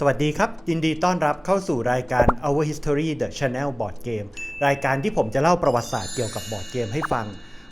สวัสดีครับ ยินดีต้อนรับเข้าสู่รายการ Our History The Channel Board Game รายการที่ผมจะเล่าประวัติศาสตร์เกี่ยวกับบอร์ดเกมให้ฟัง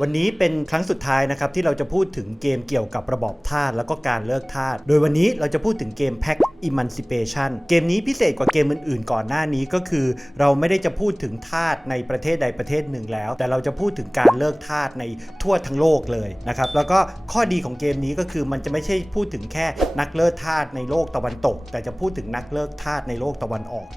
วันนี้เป็นครั้งสุดท้ายนะครับที่เราจะพูดถึงเกมเกี่ยวกับระบอบทาสแล้วก็การเลิกทาส โดยวันนี้เราจะพูดถึงเกม Pack Emancipation เกมนี้พิเศษกว่าเกมอื่นๆ ก่อนหน้านี้ก็คือ เราไม่ได้จะพูดถึงทาสในประเทศใดประเทศหนึ่งแล้ว แต่เราจะพูดถึงการเลิกทาสในทั่วทั้งโลกเลยนะครับแล้วก็ข้อดีของเกมนี้ก็คือมันจะไม่ใช่พูดถึงแค่นักเลิกทาสในโลกตะวันตก แต่จะพูดถึงนักเลิกทาสในโลกตะวันออก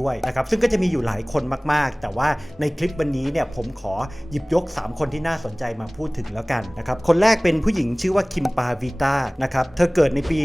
ด้วยนะครับซึ่งก็จะมีอยู่หลายคนมากๆ แต่ว่าในคลิปวันนี้เนี่ยผมขอหยิบยก 3 คนที่น่าสนใจมาพูดถึงแล้วกันนะครับ คนแรกเป็นผู้หญิงชื่อว่าคิมปาวิต้านะครับ เธอเกิดในปี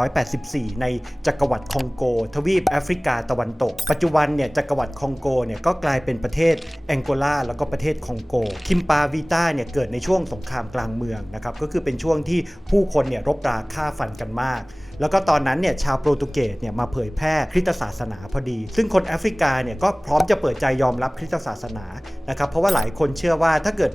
1684 ในจักรวรรดิคองโก ทวีปแอฟริกาตะวันตก ปัจจุบันเนี่ยจักรวรรดิคองโกเนี่ยก็กลายเป็นประเทศแองโกลาแล้วก็ประเทศคองโก คิมปาวิต้าเนี่ยเกิดในช่วงสงครามกลางเมืองนะครับ ก็คือเป็นช่วงที่ผู้คนเนี่ยรบราฆ่าฟันกันมาก แล้วก็ตอนนั้นเนี่ยชาวโปรตุเกสเนี่ยมาเผยแพร่คริสตศาสนาพอดี ซึ่งคนแอฟริกาเนี่ยก็พร้อมจะเปิดใจยอมรับคริสตศาสนานะครับ เพราะว่าหลายคนเชื่อว่าถ้าเกิด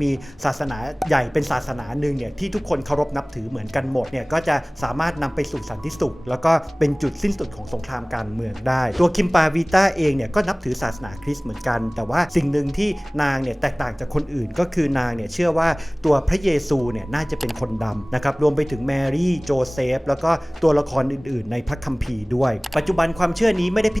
มีศาาสนาใหญ่เป็นศาสนาหนึ่งเนี่ยที่ทุกคนเคารพนับถือเหมือนกันหมดเนี่ยก็จะสามารถนำไปสู่สันติสุข แล้วก็เป็นจุดสิ้นสุดของสงครามการเมืองได้ ตัวคิมปาวีต้าเองเนี่ยก็นับถือศาสนาคริสต์เหมือนกัน แต่ว่าสิ่งหนึ่งที่นางเนี่ยแตกต่างจากคนอื่นก็คือนางเนี่ยเชื่อว่าตัวพระเยซูเนี่ยน่าจะเป็นคนดำนะครับรวมไปถึงแมรี่โจเซฟแล้วก็ตัวละครอื่น ๆ ในพระคัมภีร์ด้วย ปัจจุบันความเชื่อนี้ไม่ได้พิ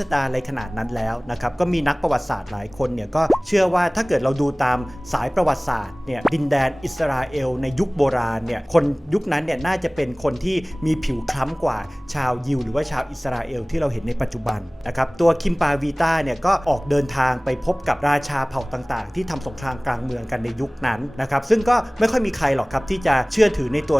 สดารอะไรขนาดนั้นแล้วนะครับก็มีนักประวัติศาสตร์หลายคนเนี่ยก็เชื่อว่าถ้าเกิดเราดูตามสายประวัติศาสตร์เนี่ยดินแดนอิสราเอลในยุคโบราณเนี่ยคนยุคนั้นเนี่ยน่าจะเป็นคนที่มีผิวคล้ำกว่าชาวยิว หรือว่าชาวอิสราเอลที่เราเห็นในปัจจุบันนะครับตัวคิมปาวีต้าเนี่ยก็ออกเดินทางไปพบกับราชาเผ่าต่างๆ ที่ทำสงครามกลางเมืองกันในยุคนั้นนะครับซึ่งก็ไม่ค่อยมีใครหรอกครับที่จะเชื่อถือในตัว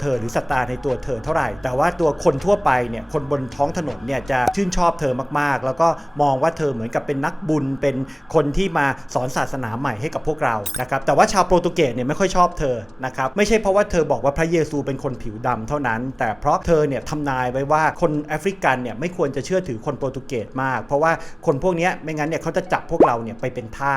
เธอหรือสตาร์ในตัวเธอเท่าไหร่ แต่ว่าตัวคนทั่วไปเนี่ยคนบนท้องถนนเนี่ยจะชื่นชอบเธอมากๆ แล้วก็มองว่าเธอเหมือนกับเป็นนักบุญเป็นคนที่มาสอนศาสนาใหม่ให้กับพวกเรานะครับแต่ว่าชาวโปรตุเกสเนี่ยไม่ค่อยชอบเธอนะครับไม่ใช่เพราะว่าเธอบอกว่าพระเยซูเป็นคนผิวดำเท่านั้น แต่เพราะเธอเนี่ยทำนายไว้ว่าคนแอฟริกันเนี่ยไม่ควรจะเชื่อถือคนโปรตุเกสมาก เพราะว่าคนพวกนี้ไม่งั้นเนี่ยเขาจะจับพวกเราเนี่ยไปเป็นทา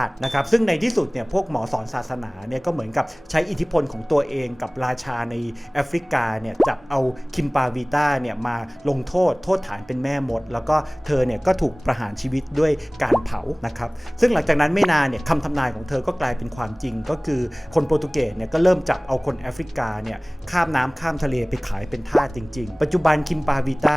สนะครับซึ่งในที่สุดเนี่ยพวกหมอสอนศาสนาเนี่ยก็เหมือนกับใช้อิทธิพลของตัวเองกับราชาในแอฟริกาเนี่ยจับเอาคิมปาวีต้าเนี่ยมาลงโทษโทษฐานเป็นแม่มด แล้วก็เธอเนี่ยก็ถูกประหารชีวิตด้วยการเผานะครับซึ่งหลังจากนั้นไม่นานเนี่ยคำทำนายของเธอก็กลายเป็นความจริงก็คือคนโปรตุเกสเนี่ยก็เริ่มจับเอาคนแอฟริกาเนี่ยข้ามน้ำข้ามทะเลไปขายเป็นทาสจริง ๆ ปัจจุบันคิมปาวีต้า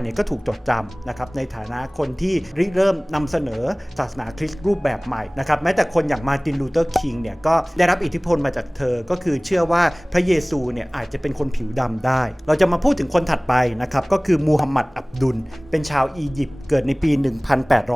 เนี่ยก็ถูกจดจำนะครับในฐานะคนที่ริเริ่มนำเสนอศาสนาคริสต์รูปแบบใหม่นะครับแม้แต่คนอย่างมาตินลูเทอร์คิงเนี่ยก็ได้รับอิทธิพลมาจากเธอก็คือเชื่อว่าพระเยซูเนี่ยอาจจะเป็นคนผิวดำได้ เราจะมาพูดถึงคนถัดไปนะครับก็คือมูฮัมหมัดอับดุล เป็นชาวอียิปต์เกิดในปี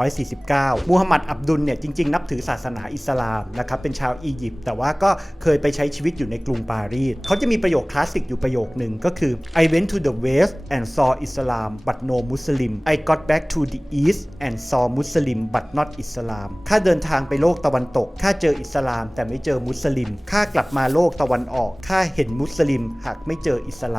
1849 มูฮัมหมัดอับดุลเนี่ยจริงๆ นับถือศาสนาอิสลามนะครับเป็นชาวอียิปต์แต่ว่าก็เคยไปใช้ชีวิตอยู่ในกรุงปารีสเขาจะมีประโยคคลาสสิกอยู่ประโยคหนึ่งก็คือ I went to the west and saw Islam but no Muslim I got back to the east and saw Muslim but not Islam ข้าเดินทางไปโลกตะวันตกข้าเจออิสลาม แต่ไม่เจอมุสลิมข้ากลับมาโลกตะวันออกข้าเห็นมุสลิม หากไม่เจออิสล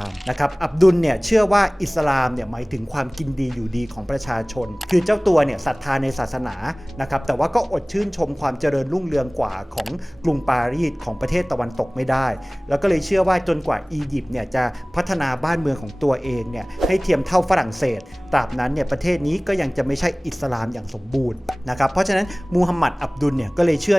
ามนะครับอับดุลเนี่ยเชื่อว่าอิสลามเนี่ยหมายถึงความกินดีอยู่ดีของประชาชน คือเจ้าตัวเนี่ยศรัทธาในศาสนานะครับแต่ว่าก็อดชื่นชมความเจริญรุ่งเรืองกว่าของกรุงปารีสของประเทศตะวันตกไม่ได้ แล้วก็เลยเชื่อว่าจนกว่าอียิปต์เนี่ยจะพัฒนาบ้านเมืองของตัวเองเนี่ยให้เทียมเท่าฝรั่งเศส ตราบนั้นเนี่ยประเทศนี้ก็ยังจะไม่ใช่อิสลามอย่างสมบูรณ์นะครับเพราะฉะนั้นมูฮัมหมัดอับดุลเนี่ยก็เลยเชื่อ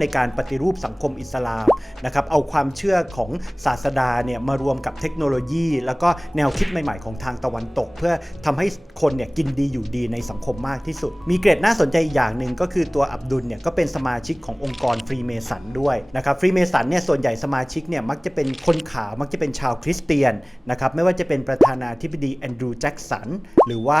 ในการปฏิรูปสังคมอิสลามนะครับเอาความเชื่อของศาสดาเนี่ยมารวมกับเทคโนโลยี แล้วก็แนวคิดใหม่ ๆ ของทางตะวันตก เพื่อทำให้คนเนี่ยกินดีอยู่ดีในสังคมมากที่สุด มีเกร็ดน่าสนใจอีกอย่างหนึ่งก็คือตัวอับดุลเนี่ยก็เป็นสมาชิกขององค์กรฟรีเมสันด้วยนะครับฟรีเมสันเนี่ยส่วนใหญ่สมาชิกเนี่ยมักจะเป็นคนขาวมักจะเป็นชาวคริสเตียนนะครับไม่ว่าจะเป็นประธานาธิบดีแอนดรูว์แจ็กสันหรือว่า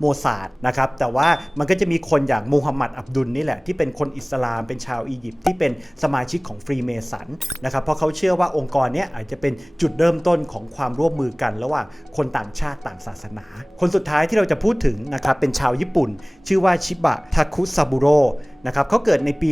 โมซาดนะครับแต่ว่ามันก็จะมีคนอย่างมูฮัมหมัดอับดุลนี่แหละที่เป็นคนอิสลามเป็นชาวอียิปต์ที่เป็นสมาชิกของฟรีเมสันนะครับเพราะเขาเชื่อว่าองค์กรเนี้ยอาจจะเป็นจุดเริ่มต้นของความร่วมมือกัน ระหว่างคนต่างชาติต่างศาสนา คนสุดท้ายที่เราจะพูดถึงนะครับเป็นชาวญี่ปุ่น ชื่อว่าชิบะทาคุซาบุโร นะครับเขาเกิดในปี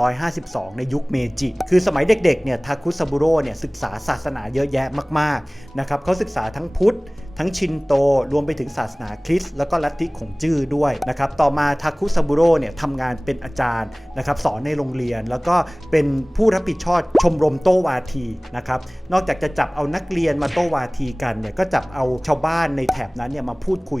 1852 ในยุคเมจิ คือสมัยเด็กๆ เนี่ยทาคุซาบุโร่เนี่ยศึกษาศาสนาเยอะแยะมากๆ นะครับเขาศึกษาทั้งพุทธ ทั้งชินโต รวมไปถึงศาสนาคริสต์ แล้วก็ลัทธิของจื้อด้วย นะครับ ต่อมาทาคุซาบุโร่เนี่ยทำงานเป็นอาจารย์ นะครับ สอนในโรงเรียน แล้วก็เป็นผู้รับผิดชอบชมรมโตวาที นะครับ นอกจากจะจับเอานักเรียนมาโตวาทีกัน เนี่ย ก็จับเอาชาวบ้านในแถบนั้นเนี่ยมาพูดคุย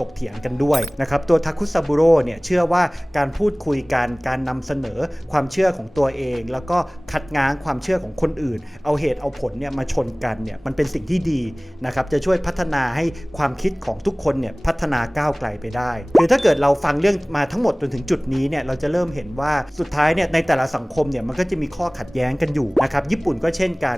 ถกเถียงกันด้วย นะครับ ตัวทาคุซาบุโร่เนี่ยเชื่อว่าการพูดคุยกันการนำเสนอความเชื่อของตัวเอง แล้วก็คัดง้างความเชื่อของคนอื่น เอาเหตุเอาผลเนี่ยมาชนกันเนี่ยมันเป็นสิ่งที่ดีนะครับจะช่วยพัฒนาให้ความคิดของทุกคนเนี่ยพัฒนาก้าวไกลไปได้คือถ้าเกิดเราฟังเรื่องมาทั้งหมดจนถึงจุดนี้เนี่ยเราจะเริ่มเห็นว่าสุดท้ายเนี่ยในแต่ละสังคมเนี่ยมันก็จะมีข้อขัดแย้งกันอยู่นะครับญี่ปุ่นก็เช่นกัน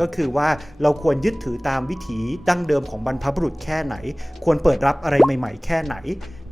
ก็คือว่าเราควรยึดถือตามวิถีดั้งเดิมของบรรพบุรุษแค่ไหน ควรเปิดรับอะไรใหม่ ๆ แค่ไหน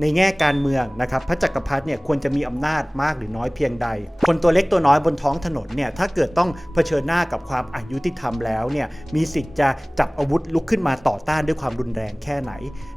ในแง่การเมืองนะครับพระจักรพรรดิเนี่ยควรจะมีอำนาจมากหรือน้อยเพียงใด คนตัวเล็กตัวน้อยบนท้องถนนเนี่ยถ้าเกิดต้องเผชิญหน้ากับความอายุติธรรมแล้วเนี่ยมีสิทธิ์จะจับอาวุธลุกขึ้นมาต่อต้านด้วยความรุนแรงแค่ไหน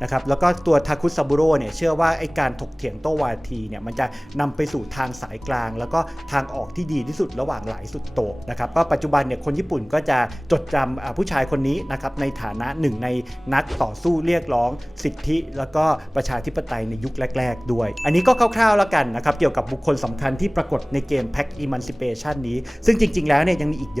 นะครับแล้วก็ตัวทาคุซาบุโร่เนี่ยเชื่อว่าไอการถกเถียงโต้วาทีเนี่ยมันจะนำไปสู่ทางสายกลาง แล้วก็ทางออกที่ดีที่สุดระหว่างหลายสุดโต่งนะครับก็ปัจจุบันเนี่ยคนญี่ปุ่นก็จะจดจำอ่าผู้ชายคนนี้นะครับในฐานะหนึ่งในนักต่อสู้เรียกร้อง สิทธิ แล้วก็ประชาธิปไตยในยุคแรก ๆ ด้วย อันนี้ก็คร่าวๆแล้วกันนะครับ เกี่ยวกับบุคคลสำคัญที่ปรากฏในเกม Pack Emancipation นี้ ซึ่งจริง ๆ แล้วเนี่ยยังมีอีกเ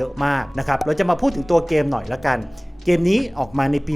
ยอะมากนะครับ เราจะมาพูดถึงตัวเกมหน่อยละกัน เกมนี้ออกมาในปี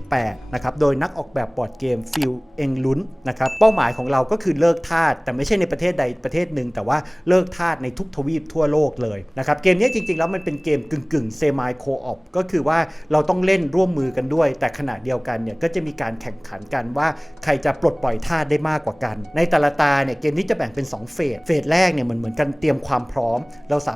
2018 นะครับ โดยนักออกแบบบอร์ดเกมฟิลเองลุนนะครับ เป้าหมายของเราก็คือเลิกทาสแต่ไม่ใช่ในประเทศใดประเทศหนึ่ง แต่ว่าเลิกทาสในทุกทวีปทั่วโลกเลยนะครับ เกมนี้จริงๆ แล้วมันเป็นเกมกึ่งๆเซมายโคออปก็คือว่าเราต้องเล่นร่วมมือกันด้วย แต่ขณะเดียวกันเนี่ยก็จะมีการแข่งขันกันว่าใครจะปลดปล่อยทาสได้มากกว่ากัน ในแต่ละตาเนี่ยเกมนี้จะแบ่งเป็น2เฟส เฟสแรกเนี่ยเหมือนเหมือนกันเตรียมความพร้อม เราสา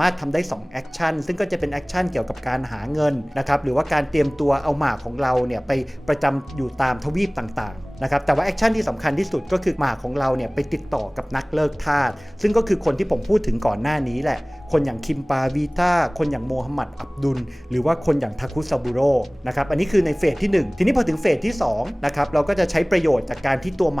มารถทำได้2แอคชั่นซึ่งก็จะเป็นแอคชั่นเกี่ยวกับการหาเงินนะครับหรือว่าการเตรียมตัวเอาหมากของเราเนี่ยไปประจำอยู่ตามทวีปต่างๆนะครับแต่ว่าแอคชั่นที่สำคัญที่สุดก็คือหมากของเราเนี่ยไปติดต่อกับนักเลิกทาสซึ่งก็คือคนที่ผมพูดถึงก่อนหน้านี้แหละ คนอย่างคิมปาวีตาคนอย่างโมฮัมหมัดอับดุล หรือว่าคนอย่างทาคุซาบุโร่นะครับอันนี้คือในเฟสที่ 1 ทีนี้พอถึงเฟสที่2นะครับเราก็จะใช้ประโยชน์จากการที่ตัวห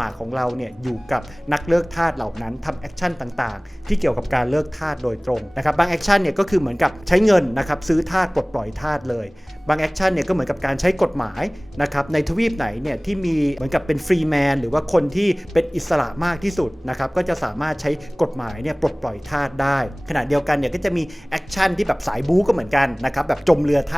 มากของเราเนี่ยอยู่กับนักเลิกทาสเหล่านั้นทำแอคชั่นต่างๆ ที่เกี่ยวกับการเลิกทาสโดยตรงนะครับบางแอคชั่นเนี่ยก็คือเหมือนกับใช้เงินนะครับซื้อทาสปลดปล่อยทาสเลยบางแอคชั่นเนี่ยก็เหมือนกับการใช้กฎหมายนะครับในทวีปไหนเนี่ยที่มีเหมือนกับเป็นฟรีแมนหรือว่าคนที่เป็นอิสระมากที่สุดนะครับก็จะสามารถใช้กฎหมายเนี่ยปลดปล่อยทาสได้ ขณะเดียวกันเนี่ยก็จะมีแอคชั่นที่แบบสายบู๊ก็เหมือนกันนะครับแบบจมเรือท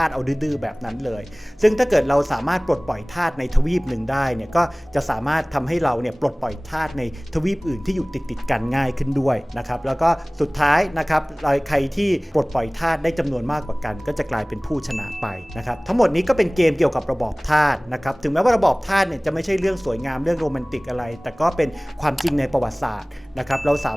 าสเอาดื้อแบบนั้นเลย ซึ่งถ้าเกิดเราสามารถปลดปล่อยทาสในทวีปหนึ่งได้เนี่ยก็จะสามารถทำให้เราเนี่ยปลดปล่อยทาสในทวีปอื่นที่อยู่ติดติดกันง่ายขึ้นด้วยนะครับแล้วก็สุดท้ายนะครับใครที่ปลดปล่อยทาสได้จำนวนมากกว่ากัน ก็จะกลายเป็นผู้ชนะไปนะครับทั้งหมดนี้ก็เป็นเกมเกี่ยวกับระบอบทาสนะครับถึงแม้ว่าระบอบทาสเนี่ยจะไม่ใช่เรื่องสวยงามเรื่องโรแมนติกอะไร แต่ก็เป็นความจริงในประวัติศาสตร์นะครับเราสา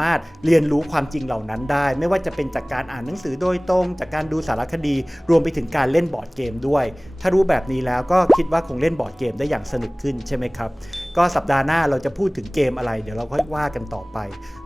มารถเรียนรู้ความจริงเหล่านั้นได้ ไม่ว่าจะเป็นจากการอ่านหนังสือโดยตรง จากการดูสารคดี รวมไปถึงการเล่นบอร์ดเกมด้วย ถ้ารู้แบบนี้แล้วก็คิดว่าคงเล่นบอร์ดเกมได้อย่างสนุกขึ้นใช่ไหมครับก็สัปดาห์หน้าเราจะพูดถึงเกมอะไร เดี๋ยวเราค่อยว่ากันต่อไป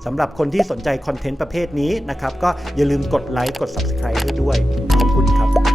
สำหรับคนที่สนใจคอนเทนต์ประเภทนี้นะครับก็อย่าลืมกดไลค์กด subscribe ให้ด้วยขอบคุณครับ